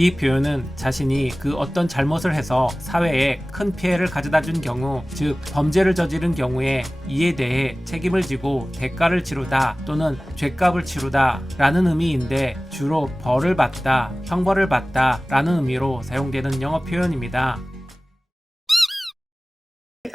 이 표현은 자신이 그 어떤 잘못을 해서 사회에 큰 피해를 가져다 준 경우, 즉 범죄를 저지른 경우에 이에 대해 책임을 지고 대가를 치르다 또는 죄값을 치르다 라는 의미인데 주로 벌을 받다, 형벌을 받다 라는 의미로 사용되는 영어 표현입니다.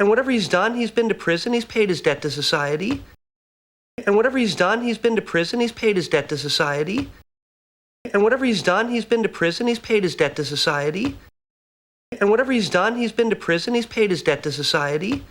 And whatever he's done, he's been to prison, he's paid his debt to society. And whatever he's done, he's been to prison, he's paid his debt to society. And whatever he's done, he's been to prison, he's paid his debt to society. And whatever he's done, he's been to prison, he's paid his debt to society.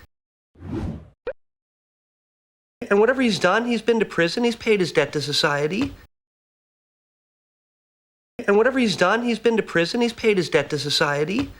And whatever he's done, he's been to prison, he's paid his debt to society. And whatever he's done, he's been to prison, he's paid his debt to society.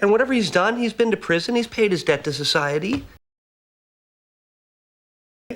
And whatever he's done, he's been to prison, he's paid his debt to society.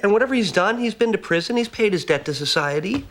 And whatever he's done, he's been to prison, he's paid his debt to society.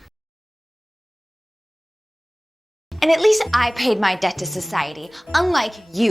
And at least I paid my debt to society, unlike you.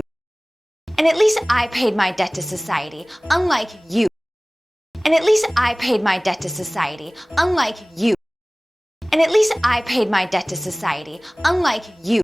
And at least I paid my debt to society, unlike you. And at least I paid my debt to society, unlike you. And at least I paid my debt to society, unlike you.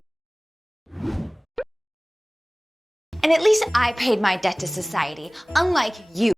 And at least I paid my debt to society, unlike you.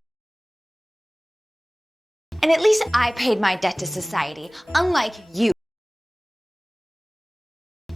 I paid my debt to society, unlike you.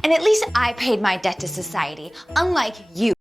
And at least I paid my debt to society, unlike you.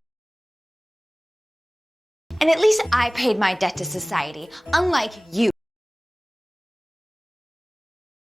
And at least I paid my debt to society, unlike you.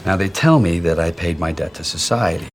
Now they tell me that I paid my debt to society.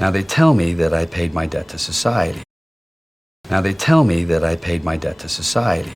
Now they tell me that I paid my debt to society. Now they tell me that I paid my debt to society.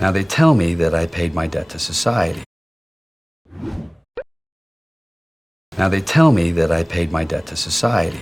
Now they tell me that I paid my debt to society. Now they tell me that I paid my debt to society.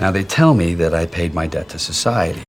Now they tell me that I paid my debt to society.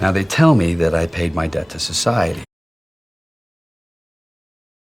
Now they tell me that I paid my debt to society.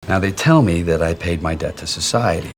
Now they tell me that I paid my debt to society.